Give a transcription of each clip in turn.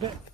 but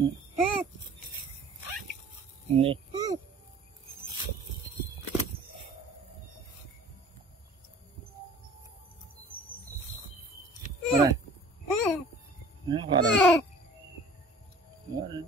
응. 네. 그래. 응, 그래. 그래.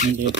근데.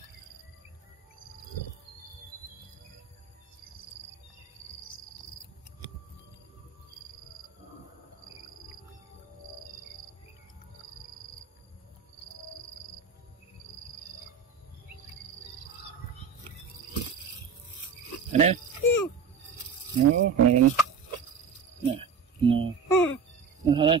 Nhìn thôi đây.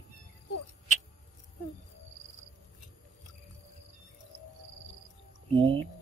Nè.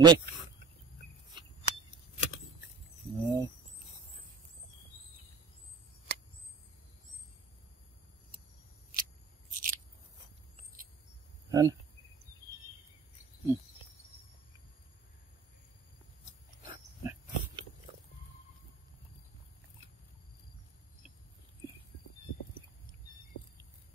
Nick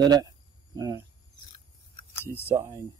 Nữa đấy. À. Chỉ sợ anh.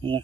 Nè.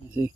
Gì?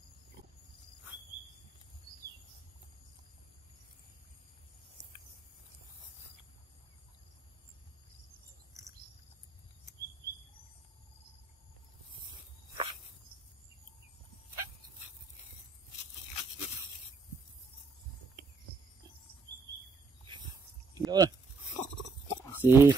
是，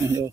哎呦，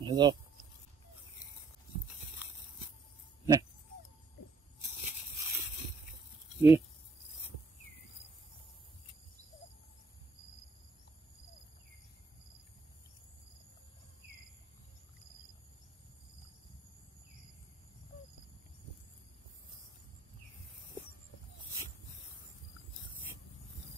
哎呦，呐，嗯。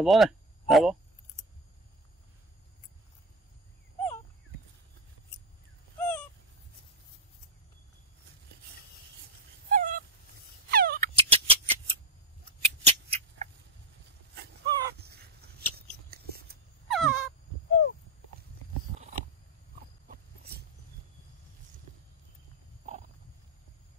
Tá bom, né? Tá bom.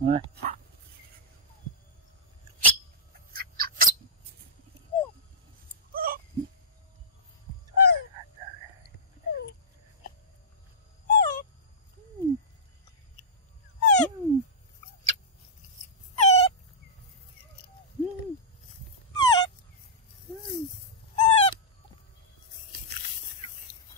Rồi.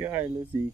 guy. Lizzie.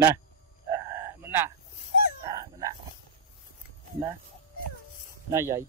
Nè. À, mình nè. À, mình nè. Nè. Nè vậy.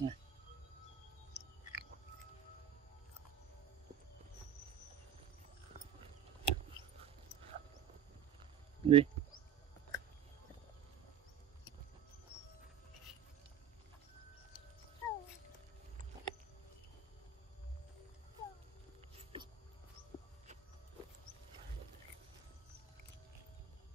Yeah.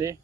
né?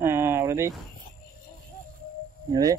À lên đi nhớ đi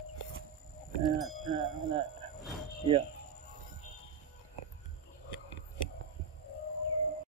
à, à, à, yeah. Dạ.